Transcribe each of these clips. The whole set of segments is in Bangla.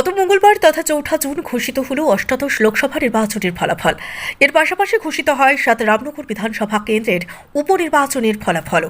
গত মঙ্গলবার তথা চৌঠা জুন ঘোষিত হল অষ্টাদশ লোকসভা নির্বাচনের ফলাফল। এর পাশাপাশি ঘোষিত হয় সাত রামনগর বিধানসভা কেন্দ্রের উপনির্বাচনের ফলাফল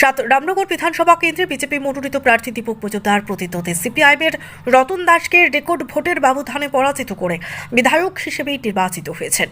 সাত রামনগর বিধানসভা কেন্দ্রে বিজেপি মনোনীত প্রার্থী দীপক মজুমদার, প্রতিদ্বন্দ্বী সিপিআইএমের রতন দাসকে রেকর্ড ভোটের ব্যবধানে পরাজিত করে বিধায়ক হিসেবেই নির্বাচিত হয়েছেন।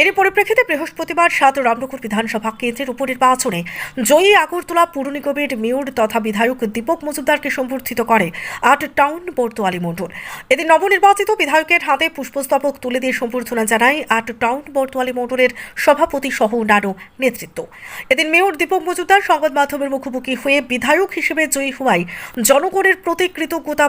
এরই পরিপ্রেক্ষিতে বৃহস্পতিবার সাত রামনগর বিধানসভা কেন্দ্রের উপনির্বাচনে জয়ী আগরতলা পুর নিগমের মেয়র তথা বিধায়ক দীপক মজুমদারকে সম্বর্ধিত করে আট টাউন বর্তোয়ালি মণ্ডল। এদিন নবনির্বাচিত বিধায়কের হাতে পুষ্পস্তবক তুলে দিয়ে সম্বর্ধনা জানায় আট টাউন বর্তোয়ালি মণ্ডলের সভাপতি সহ অন্যান্য নেতৃত্ব। এদিন মেয়র দীপক মজুমদার সংবাদ মাধ্যমের মুখোমুখি হয়ে বিধায়ক হিসেবে জয়ী হওয়ায় জনগণের প্রতি কৃতজ্ঞতা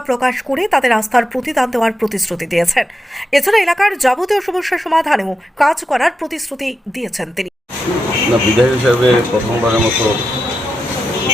প্রকাশ করে তাদের আস্থার প্রতিদান দেওয়ার প্রতিশ্রুতি দিয়েছেন। এছাড়া এলাকার যাবতীয় সমস্যা সমাধানেও কাজ করার প্রতিশ্রুতি দিয়েছেন তিনি। না, বিধায়ক হিসাবে প্রথমবারের মতো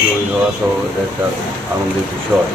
জয়ী হওয়া তো এটা একটা আনন্দের বিষয়।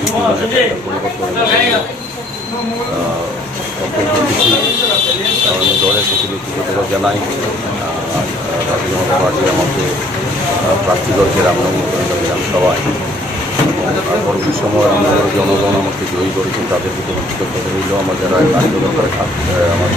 জীবনে পরিবর্তন আমি দলের প্রতি ব্যক্তিগতভাবে জানাই। রাজনীতি জনতা পার্টি আমাকে প্রার্থী করেছে রামনগর বিধানসভায় পরবর্তী সময় আমাদের জনগণ আমাকে জয়ী করেছেন, তাদের প্রতি কৃতজ্ঞতা রইল। আমার যারা আন্দোলন করে আমার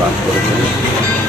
কাজ করেছেন।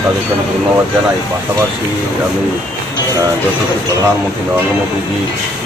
তাদেরকে আমি ধন্যবাদ জানাই। পাশাপাশি আমি যশস্বী প্রধানমন্ত্রী নরেন্দ্র মোদীজি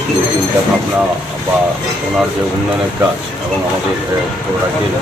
যে চিন্তা ভাবনা বা ওনার যে উন্নয়নের কাজ এবং আমাদের রাজ্যের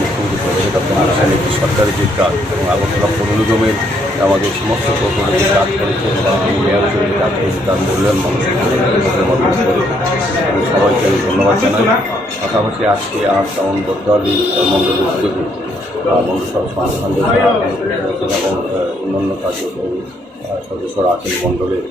মুখ্যমন্ত্রী প্রফেসর ডক্টর হাসান একটি সরকারি যে কাজ এবং আগরতলা পৌর নিগমের আমাদের সমস্ত প্রকল্পে যে কাজ করেছেন বা আমি মেয়র হিসেবে যে কাজ করেছি তার মূল্যায়ন মানুষের সবাইকে আমি ধন্যবাদ জানাই। পাশাপাশি আজকে আর তেমন বর্তমালি মন্ডলের উদ্যোগে মন্ডল সংস্থান এবং অন্যান্য কার্যক্রমী সদস্যরা আছেন মণ্ডলের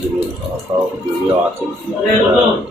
যিনি সভাপতি আছেন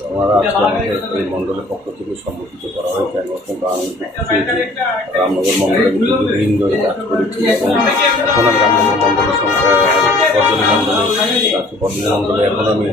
ওনারা আজকে আমাকে এই মণ্ডলের পক্ষ থেকে সম্বোধিত করা হয়েছে যে রামনগর মণ্ডলের দীর্ঘদিন ধরে কাজ করেছি এবং এখন রামনগর মণ্ডলের সঙ্গে পদ্মনী মণ্ডলে পদ্মনী মণ্ডলে এখন আমি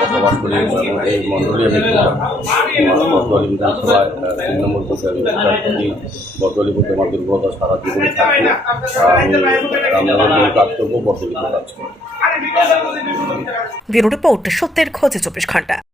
বসবাস করি এবং এই মণ্ডলে আমি বদলি বিধানসভায় আমার দুর্বলতা সারা জীবনে আমি রামনগর রিপোর্ট সত্যের খোঁজে চব্বিশ ঘণ্টা।